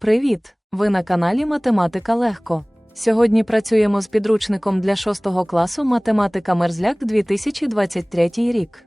Привіт! Ви на каналі Математика Легко. Сьогодні працюємо з підручником для 6 класу Математика Мерзляк 2023 рік.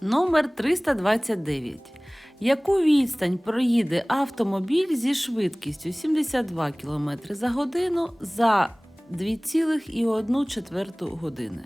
Номер 329. Яку відстань проїде автомобіль зі швидкістю 72 км за годину за 2,1 години?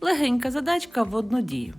Легенька задачка в одну дію.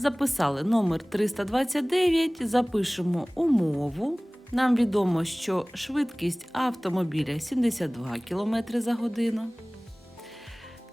Записали номер 329, запишемо умову. Нам відомо, що швидкість автомобіля 72 км за годину.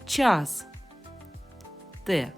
Час Т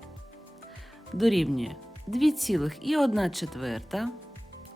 дорівнює 2,1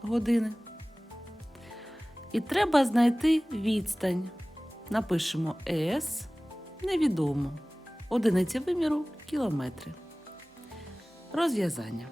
години. І треба знайти відстань. Напишемо С невідомо. Одиниця виміру кілометри. Розв'язання.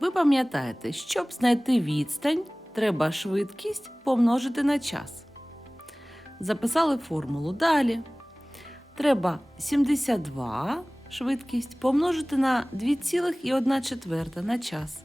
Ви пам'ятаєте, щоб знайти відстань, треба швидкість помножити на час. Записали формулу далі. Треба 72 швидкість помножити на 2,1 на час.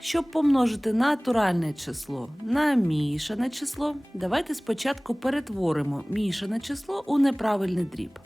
Щоб помножити натуральне число на мішане число, давайте спочатку перетворимо мішане число у неправильний дріб.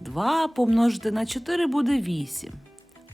2 помножити на 4 буде 8,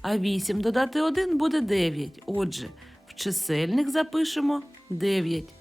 а 8 додати 1 буде 9. Отже, в чисельник запишемо 9.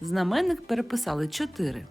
Знаменник переписали 4.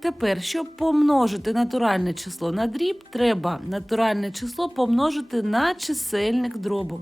Тепер, щоб помножити натуральне число на дріб, треба натуральне число помножити на чисельник дробу.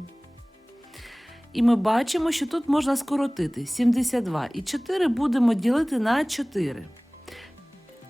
І ми бачимо, що тут можна скоротити 72 і 4 будемо ділити на 4.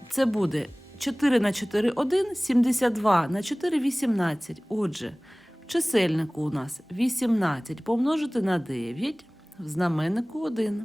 Це буде 4 на 4 1, 72 на 4 18. Отже, в чисельнику у нас 18 помножити на 9, в знаменнику 1.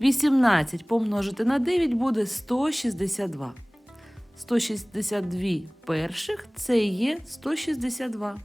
18 помножити на 9 буде 162. 162 перших це є 162.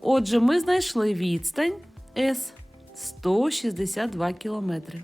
Отже, ми знайшли відстань С 162 кілометри.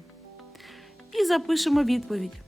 І запишемо відповідь.